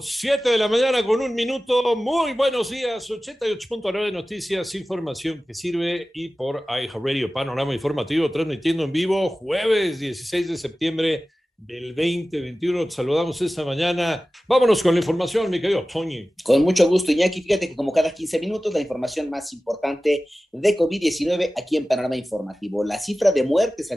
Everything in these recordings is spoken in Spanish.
7 de la mañana con un minuto. Muy buenos días. 88.9 Noticias, información que sirve y por iHeartRadio Panorama Informativo, transmitiendo en vivo jueves 16 de septiembre del 2021. Te saludamos esta mañana. Vámonos con la información, mi querido Tony. Con mucho gusto, Iñaki. Fíjate que como cada 15 minutos, la información más importante de COVID-19 aquí en Panorama Informativo. La cifra de muertes a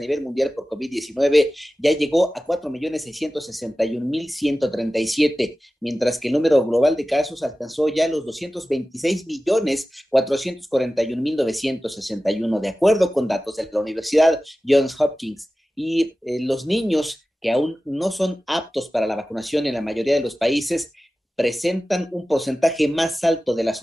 nivel mundial por COVID-19 ya llegó a 4.661.137, mientras que el número global de casos alcanzó ya los 226.441.961, de acuerdo con datos de la Universidad Johns Hopkins. Y eh, los niños que aún no son aptos para la vacunación en la mayoría de los países, presentan un porcentaje más alto de las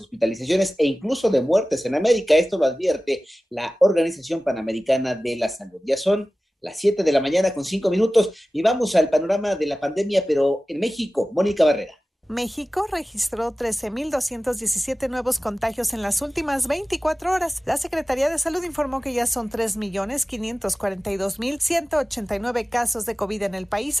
hospitalizaciones e incluso de muertes en América. Esto lo advierte la Organización Panamericana de la Salud. Ya son las 7 de la mañana con 5 minutos y vamos al panorama de la pandemia, pero en México, Mónica Barrera. México registró 13.217 nuevos contagios en las últimas 24 horas. La Secretaría de Salud informó que ya son 3.542.189 casos de COVID en el país,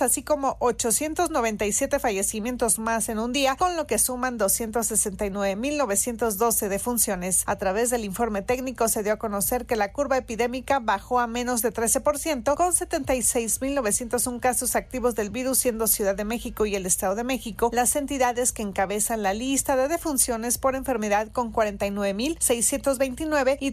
así como 897 fallecimientos más en un día, con lo que suman 269.912 defunciones. A través del informe técnico se dio a conocer que la curva epidémica bajó a menos de 13%, con 76.901 casos activos del virus, siendo Ciudad de México y el Estado de México las entidades que encabezan la lista de defunciones por enfermedad con 49.629 y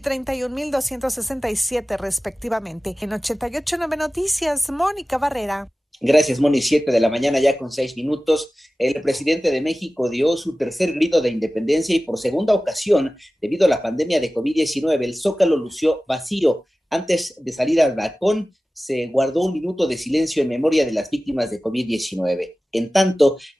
31.267 respectivamente. En 88.9 Noticias, Mónica Barrera. Gracias, Moni. Siete de la mañana ya con seis minutos. El presidente de México dio su tercer grito de independencia y por segunda ocasión, debido a la pandemia de COVID-19, el Zócalo lució vacío. Antes de salir al balcón, se guardó un minuto de silencio en memoria de las víctimas de COVID-19. En tanto,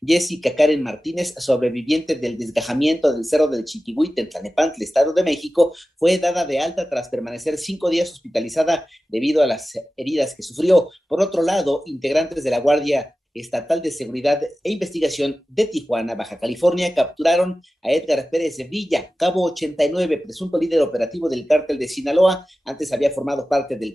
Jessica Karen Martínez, sobreviviente del desgajamiento del Cerro del Chiquihuite en Tlanepantla, Estado de México, fue dada de alta tras permanecer cinco días hospitalizada debido a las heridas que sufrió. Por otro lado, integrantes de la Guardia Estatal de Seguridad e Investigación de Tijuana, Baja California, capturaron a Edgar Pérez Villa, cabo 89, presunto líder operativo del cártel de Sinaloa. Antes había formado parte del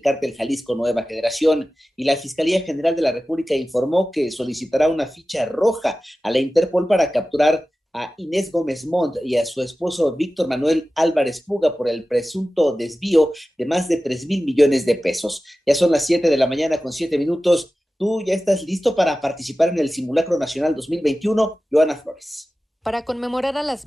cártel Jalisco Nueva Generación. Y la Fiscalía General de la República informó que solicitará una ficha roja a la Interpol para capturar a Inés Gómez Montt y a su esposo Víctor Manuel Álvarez Puga por el presunto desvío de más de 3 mil millones de pesos. Ya son las 7 de la mañana con 7 minutos. ¿Tú ya estás listo para participar en el Simulacro Nacional 2021? Joana Flores. Para conmemorar a las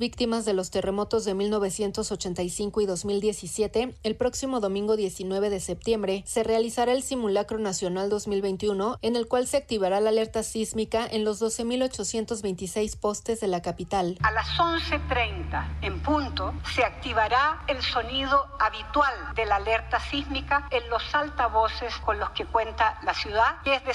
víctimas de los terremotos de 1985 y 2017, el próximo domingo 19 de septiembre se realizará el Simulacro Nacional 2021, en el cual se activará la alerta sísmica en los 12.826 postes de la capital. A las 11.30 en punto se activará el sonido habitual de la alerta sísmica en los altavoces con los que cuenta la ciudad, y es de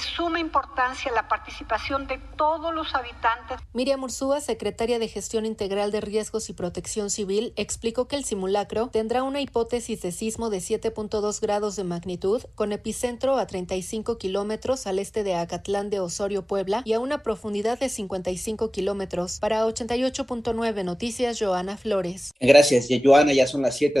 suma importancia la participación de todos los habitantes. Miriam Ursúa, secretaria de Gestión Integral de Riesgos y Protección Civil explicó que el simulacro tendrá una hipótesis de sismo de 7.2 grados de magnitud, con epicentro a 35 kilómetros al este de Acatlán de Osorio, Puebla, y a una profundidad de 55 kilómetros. Para 88.9 Noticias, Joana Flores. Gracias, Joana. Ya son las 7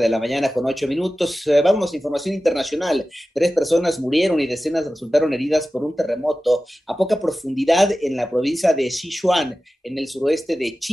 de la mañana con 8 minutos. Eh, vámonos a información internacional. Tres personas murieron y decenas resultaron heridas por un terremoto a poca profundidad en la provincia de Sichuan, en el suroeste de China.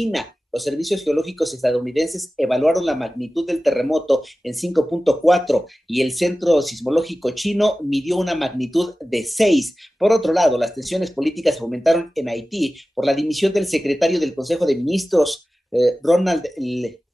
Los servicios geológicos estadounidenses evaluaron la magnitud del terremoto en 5.4 y el centro sismológico chino midió una magnitud de 6. Por otro lado, las tensiones políticas aumentaron en Haití por la dimisión del secretario del Consejo de Ministros, eh, Ronald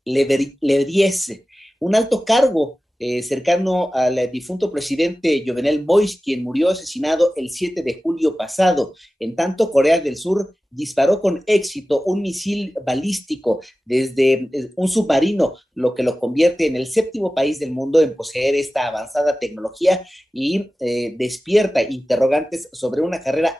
Ledries, un alto cargo eh, cercano al difunto presidente Jovenel Moïse, quien murió asesinado el 7 de julio pasado. En tanto, Corea del Sur disparó con éxito un misil balístico desde eh, un submarino, lo que lo convierte en el séptimo país del mundo en poseer esta avanzada tecnología y eh, despierta interrogantes sobre una carrera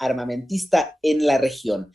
armamentista en la región.